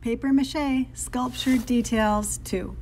Paper Mache Sculpture Details 2.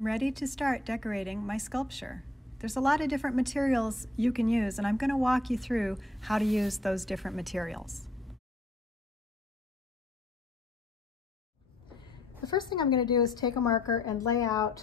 I'm ready to start decorating my sculpture. There's a lot of different materials you can use and I'm going to walk you through how to use those different materials. The first thing I'm going to do is take a marker and lay out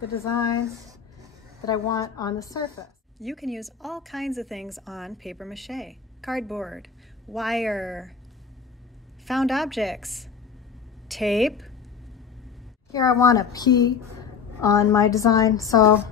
the designs that I want on the surface. You can use all kinds of things on paper mache, cardboard, wire, found objects, tape. Here I want a P on my design, so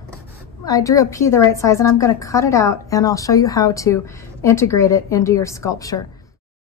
I drew a P the right size and I'm going to cut it out and I'll show you how to integrate it into your sculpture.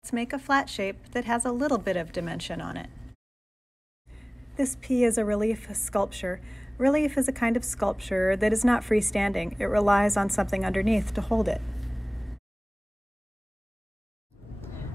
Let's make a flat shape that has a little bit of dimension on it. This P is a relief sculpture. Relief is a kind of sculpture that is not freestanding. It relies on something underneath to hold it.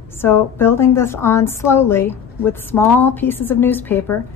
So building this on slowly with small pieces of newspaper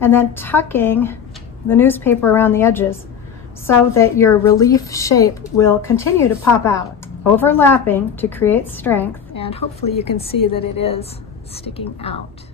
and then tucking the newspaper around the edges so that your relief shape will continue to pop out, overlapping to create strength. And hopefully you can see that it is sticking out.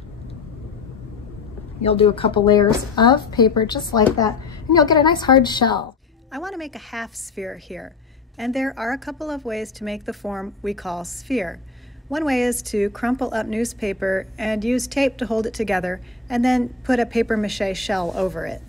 You'll do a couple layers of paper just like that, and you'll get a nice hard shell. I want to make a half sphere here, and there are a couple of ways to make the form we call sphere. One way is to crumple up newspaper and use tape to hold it together, and then put a paper mache shell over it.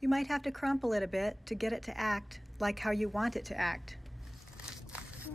You might have to crumple it a bit to get it to act like how you want it to act.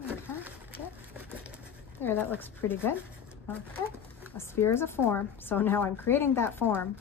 Uh-huh. There, that looks pretty good. Okay, a sphere is a form, so now I'm creating that form,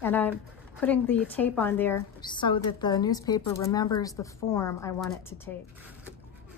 and I'm putting the tape on there so that the newspaper remembers the form I want it to take.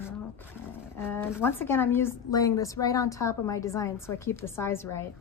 Okay, and once again, I'm use, laying this right on top of my design so I keep the size right.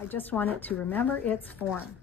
I just want it to remember its form.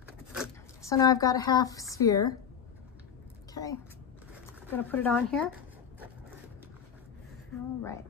So now I've got a half sphere. Okay, I'm gonna put it on here. All right.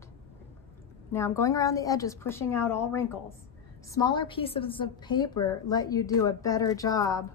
Now I'm going around the edges, pushing out all wrinkles. Smaller pieces of paper let you do a better job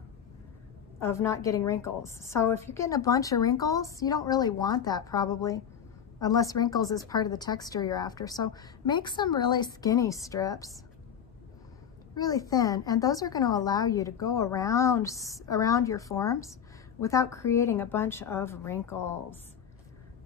of not getting wrinkles. So if you're getting a bunch of wrinkles, you don't really want that probably unless wrinkles is part of the texture you're after. So make some really skinny strips, really thin, and those are gonna allow you to go around, around your forms without creating a bunch of wrinkles.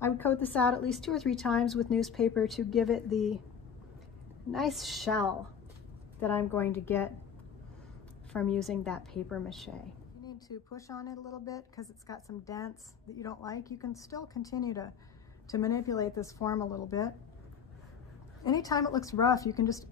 I would coat this out at least two or three times with newspaper to give it the nice shell that I'm going to get from using that paper mache. You need to push on it a little bit because it's got some dents that you don't like. You can still continue to to manipulate this form a little bit. Anytime it looks rough, you can just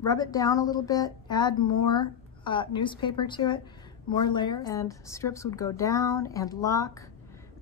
rub it down a little bit, add more uh, newspaper to it, more layers, and strips would go down and lock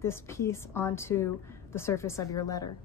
this piece onto the surface of your letter.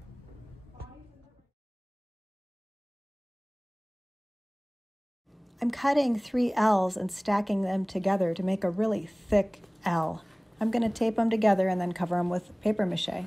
I'm cutting three L's and stacking them together to make a really thick L. I'm going to tape them together and then cover them with paper mache.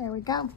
There we go.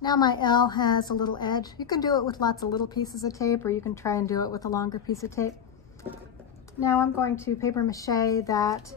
Now my L has a little edge. You can do it with lots of little pieces of tape or you can try and do it with a longer piece of tape. Now I'm going to paper mache that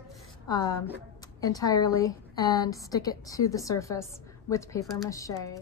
um, entirely and stick it to the surface with paper mache.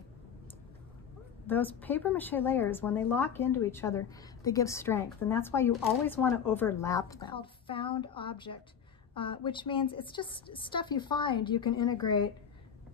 Those paper mache layers, when they lock into each other, they give strength and that's why you always want to overlap them. Called found object, uh, which means it's just stuff you find you can integrate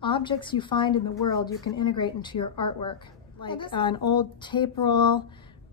objects you find in the world you can integrate into your artwork, like an old tape roll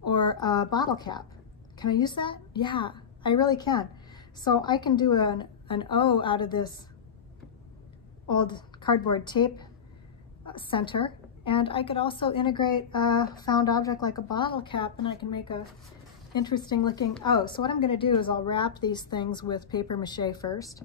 or a bottle cap. Can I use that? Yeah, I really can. So I can do an, an O out of this old cardboard tape uh, center, and I could also integrate a found object like a bottle cap, and I can make a interesting looking O. So what I'm gonna do is I'll wrap these things with paper mache first,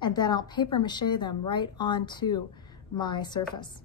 and then I'll paper mache them right onto my surface.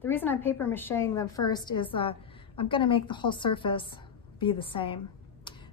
The reason I'm paper macheing them first is uh, I'm gonna make the whole surface be the same.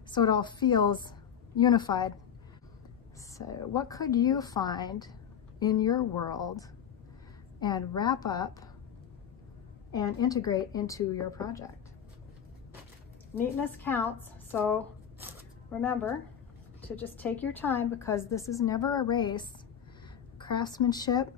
So it all feels unified. So what could you find in your world and wrap up and integrate into your project? Neatness counts, so remember to just take your time because this is never a race. Craftsmanship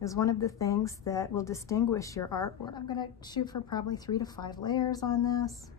is one of the things that will distinguish your artwork. I'm gonna shoot for probably three to five layers on this.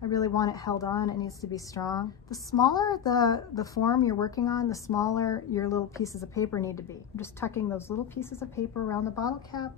I really want it held on, it needs to be strong. The smaller the, the form you're working on, the smaller your little pieces of paper need to be. I'm just tucking those little pieces of paper around the bottle cap.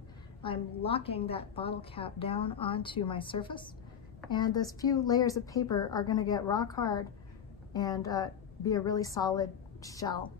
I'm locking that bottle cap down onto my surface. And those few layers of paper are gonna get rock hard and uh, be a really solid shell.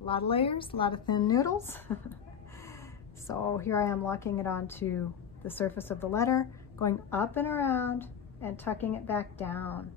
A lot of layers, a lot of thin noodles. so here I am locking it onto the surface of the letter, going up and around and tucking it back down.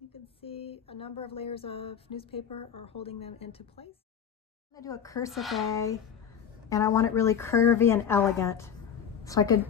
You can see a number of layers of newspaper are holding them into place. I'm gonna do a cursive A and I want it really curvy and elegant. So I could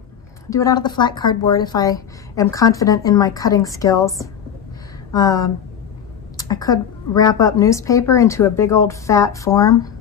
do it out of the flat cardboard if I am confident in my cutting skills. Um, I could wrap up newspaper into a big old fat form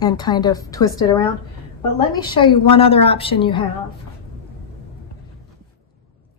and kind of twist it around. But let me show you one other option you have.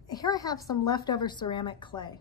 Here I have some leftover ceramic clay.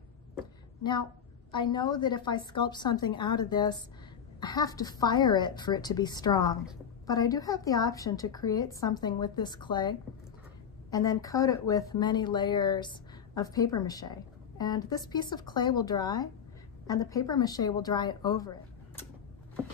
Now, I know that if I sculpt something out of this, I have to fire it for it to be strong. But I do have the option to create something with this clay and then coat it with many layers of paper mache. And this piece of clay will dry and the paper mache will dry over it.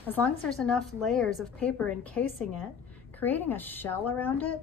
As long as there's enough layers of paper encasing it, creating a shell around it,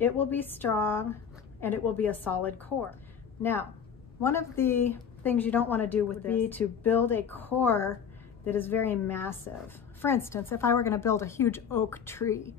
it will be strong and it will be a solid core. Now, one of the things you don't want to do would be to build a core that is very massive. For instance, if I were going to build a huge oak tree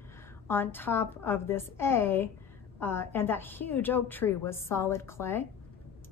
on top of this A, uh, and that huge oak tree was solid clay,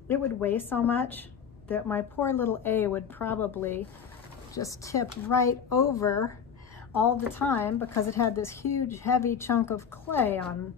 it would weigh so much that my poor little A would probably just tip right over all the time because it had this huge heavy chunk of clay on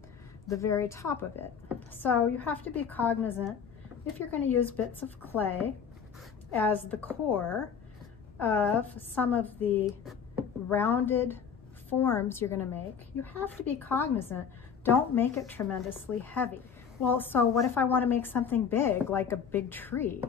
the very top of it. So you have to be cognizant if you're going to use bits of clay as the core of some of the rounded forms you're going to make, you have to be cognizant. Don't make it tremendously heavy. Well, so what if I want to make something big, like a big tree?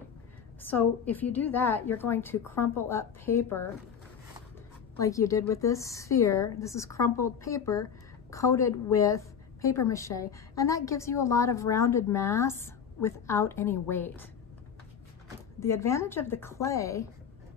So if you do that, you're going to crumple up paper like you did with this sphere. This is crumpled paper coated with paper mache. And that gives you a lot of rounded mass without any weight. The advantage of the clay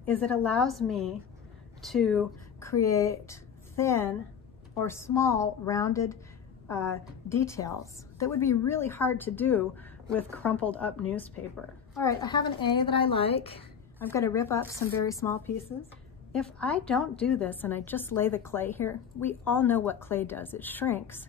is it allows me to create thin or small rounded uh, details that would be really hard to do with crumpled up newspaper. All right, I have an A that I like. I'm gonna rip up some very small pieces. If I don't do this and I just lay the clay here, we all know what clay does. It shrinks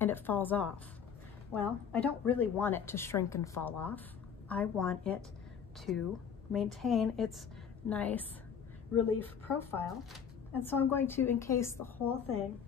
and it falls off. Well, I don't really want it to shrink and fall off. I want it to maintain its nice relief profile. And so I'm going to encase the whole thing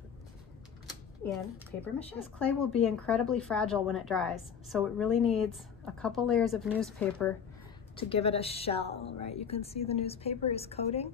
in paper mache. This clay will be incredibly fragile when it dries, so it really needs a couple layers of newspaper to give it a shell, right? You can see the newspaper is coating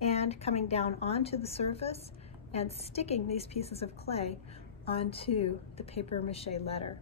and coming down onto the surface and sticking these pieces of clay onto the paper mache letter.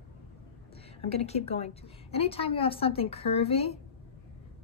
I'm gonna keep going. Anytime you have something curvy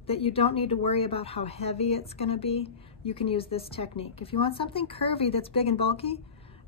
that you don't need to worry about how heavy it's gonna be, you can use this technique. If you want something curvy that's big and bulky,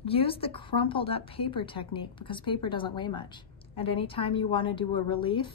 Use the crumpled up paper technique because paper doesn't weigh much. And anytime you want to do a relief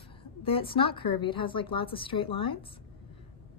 that's not curvy, it has like lots of straight lines,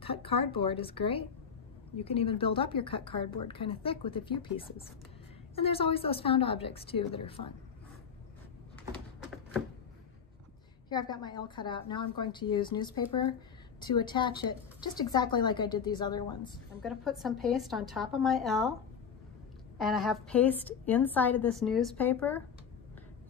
cut cardboard is great. You can even build up your cut cardboard kind of thick with a few pieces. And there's always those found objects too that are fun. Here I've got my L cut out. Now I'm going to use newspaper to attach it just exactly like I did these other ones. I'm going to put some paste on top of my L and I have paste inside of this newspaper.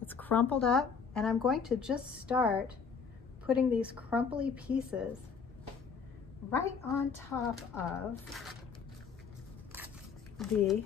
It's crumpled up and I'm going to just start putting these crumply pieces right on top of the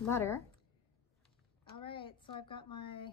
letter. All right, so I've got my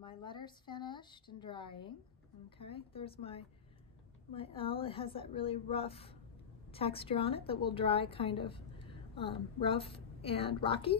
my letters finished and drying. Okay, there's my my L. It has that really rough texture on it that will dry kind of um, rough and rocky.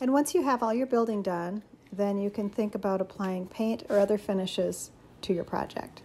And once you have all your building done, then you can think about applying paint or other finishes to your project.